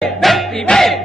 வெற்றி வேல்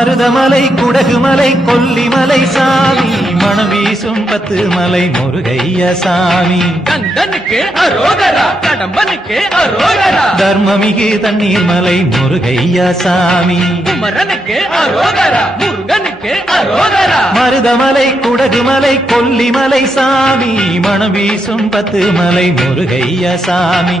மருதமலை குடகுமலை கொல்லிமலை சாமி மணம் வீசும் பத்து மலை முருகைய சாமி. கந்தனுக்கு அரோகரா கடம்பனுக்கு அரோகரா. தர்மமிகு தண்ணீர் மலை முருகைய சாமி. குமரனுக்கு அரோகரா முருகனுக்கு அரோகரா. மருதமலை குடகுமலை கொல்லிமலை சாமி மணம் வீசும் பத்து மலை முருகைய சாமி.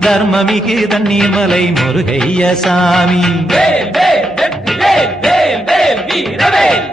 தர்மமிகு தண்ணீர் மலை முருகைய சாமி. வேல் வேல் வீர வேல்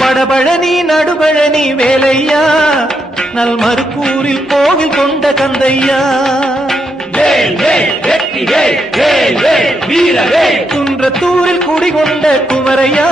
வடபழனி நடுபழனி வேலையா? நல் மறுக்கூரில் கோவில் கொண்ட கந்தையா? குன்றத்தூரில் குடிகொண்ட குமரையா?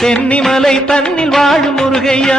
தென்னிமலை தன்னில் வாழும் முருகையா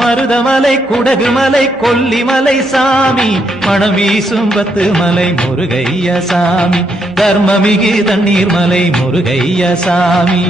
மருதமலை குடகுமலை கொல்லிமலை சாமி மணம் வீசும் பத்து மலை முருகையா சாமி தர்மமிகு தண்ணீர் மலை முருகையா சாமி.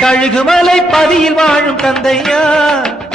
கழுகுமலை பதியில் வாழும் கந்தையா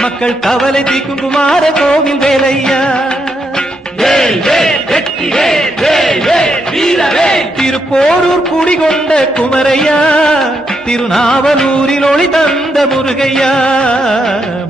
மக்கள் கவலை தீக்கும் குமார கோவில் வேலையா? திருப்போரூர் குடிகொண்ட குமரையா? திருநாவலூரில் ஒளி தந்த முருகையா?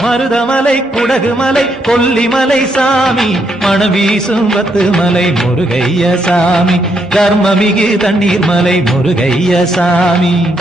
மருதமலை குடகுமலை கொல்லிமலை சாமி. மணம் வீசும் பத்து மலை முருகைய சாமி. தர்மமிகு தண்ணீர் மலை முருகைய சாமி.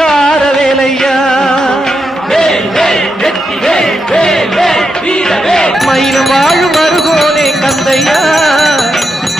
சிங்கார வேலையா? வேல் மயிலம் வாழும் அருகோனே கந்தையா?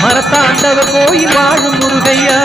மரத்தாண்டவ கோயில் வாழும் முருகையா?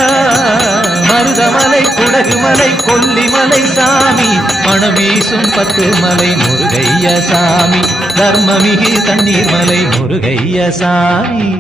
மருதமலை குடகுமலை கொல்லிமலை சாமி மணம் வீசும் பத்து மலை முருகைய சாமி தர்மமிகு தண்ணீர் மலை முருகைய சாமி.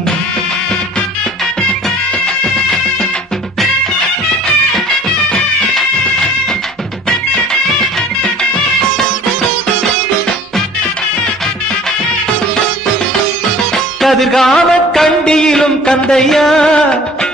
கதிர்காம கண்டியிலும் கந்தையா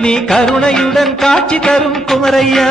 நீ கருணையுடன் காட்சி தரும் குமரையா.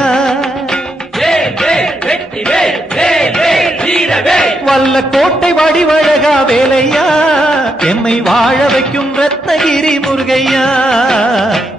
வல்ல கோட்டை வடிவழகா வேலையா எம்மை வாழ வைக்கும் ரத்னகிரி முருகையா.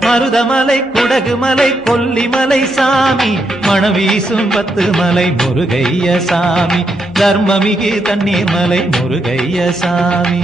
மருதமலை குடகுமலை கொல்லிமலை சாமி மணவீசும் பத்து மலை முருகைய சாமி தர்மமிகு தண்ணீர் மலை முருகைய சாமி.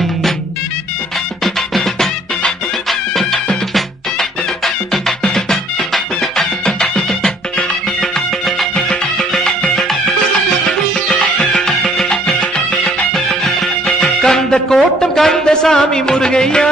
கோட்டம் சாமி முருகையா.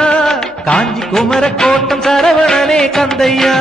காஞ்சி குமர கோட்டம் சரவணனே கந்தையா.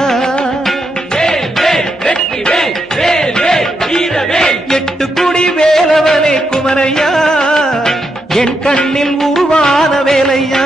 எட்டு குடி வேலவனே குமரையா. என் கண்ணில் உருவான வேலையா.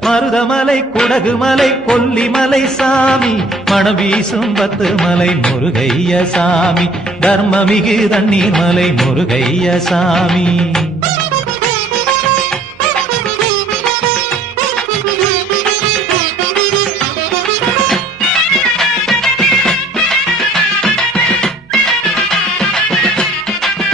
மருதமலை குடகுமலை கொல்லிமலை சாமி. மணவீசும் பத்து மலை முருகைய சாமி. தர்மமிகு தண்ணீர் மலை முருகைய சாமி.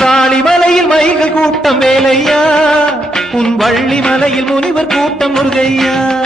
வாளிமலையில் மயில்கள் கூட்டம் வேலையா? உன் வள்ளி மலையில் முனிவர் கூட்டம் முருகையா?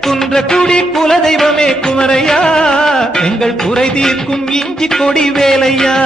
குன்ற குன்றக்குடி குலதெய்வமே குமரையா? எங்கள் குறை தீர்க்கும் இஞ்சி கொடி வேலையா?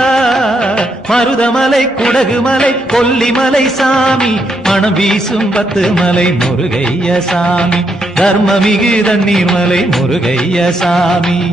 மருதமலை குடகுமலை கொல்லிமலை சாமி. மணம் வீசும் பத்து மலை முருகைய சாமி. தர்மமிகு தண்ணீர் மலை முருகைய சாமி.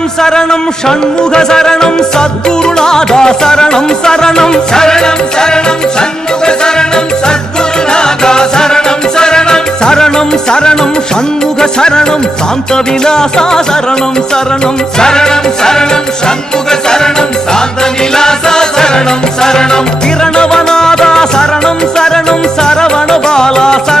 சரணம் ஷண்முக சரணம் சத்குருநாதா சரணம் சரணம். சரணம் சரணம் சண்முக சரணம் சத்குருநாதா சரணம் சரணம். சரணம் சரணம் ஷண்முக சரணம் சாந்த விலாசா சரணம் சரணம். சரணம் சரணம் சண்முக சரணம் சாந்த நிலாசா சரணம் சரணம். பிரணவநாதா சரணம் சரணம் சரவணபாலா சரணம்.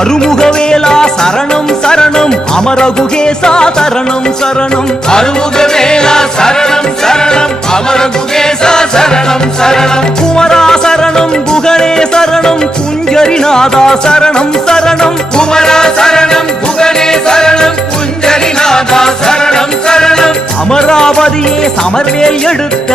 அருமுகவேலா சரணம் சரணம். அமரகுகேசா சரணம் சரணம். அருமுகவேலா சரணம் சரணம். அமரகுகேசா சரணம் சரணம். குமரா சரணம் குகனே சரணம். குஞ்சரிநாதா சரணம் சரணம். குமரா சரணம் குகனே சரணம். குஞ்சரிநாதா சரணம் சரணம். அமராவதியே சமர்வேல் எடுத்த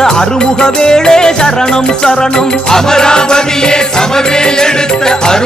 அருமுகவேளே சரணம் சரணம். அமராவதியே சமவேல் எடுத்த அரு